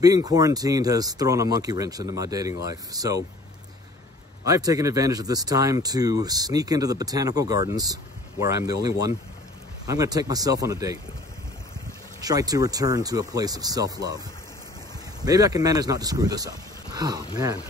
being quarantined has thrown a monkey wrench into my dating life, so I've taken advantage of this time to sneak into the botanical gardens, where I'm the only one. I'm gonna take myself on a date. Try to return to a place of self-love. Maybe I can manage not to screw this up. Oh man,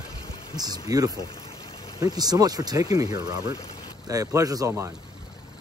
this is beautiful. Thank you so much for taking me here, Robert. Hey, pleasure's all mine.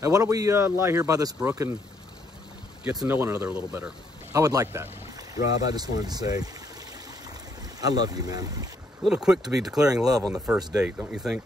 Hey, why don't we uh, lie here by this brook and get to know one another a little better? I would like that. Rob, I just wanted to say, I love you, man. A little quick to be declaring love on the first date, don't you think?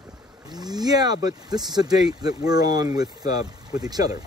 Yeah, but this is a date that we're on with uh, with each other.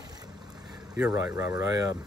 You're right, Robert. I, um,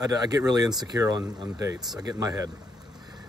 I, I get really insecure on, on dates. I get in my head.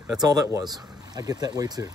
That's all that was. I get that way too.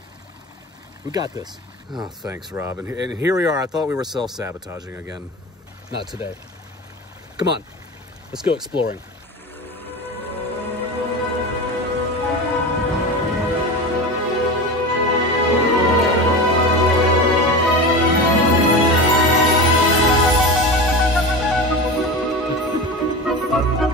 We got this. Oh, thanks, Rob. And, and here we are. I thought we were self-sabotaging again. Not today. Come on, let's go exploring.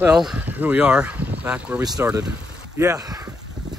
Well, here we are, back where we started. Yeah.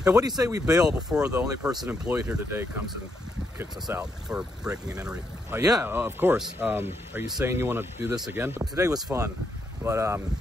And what do you say we bail before the only person employed here today comes and kicks us out for breaking and entering? Uh, yeah, uh, of course. Um, are you saying you want to do this again? Today was fun, but um,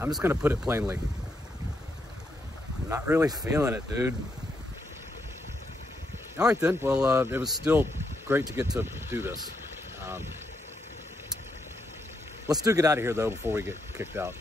I'm just to put it plainly. I'm not really feeling it, dude. All right, then. Well, uh, it was still great to get to do this. Um, Let's do get out of here though before we get kicked out.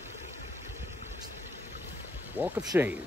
Walk of shame.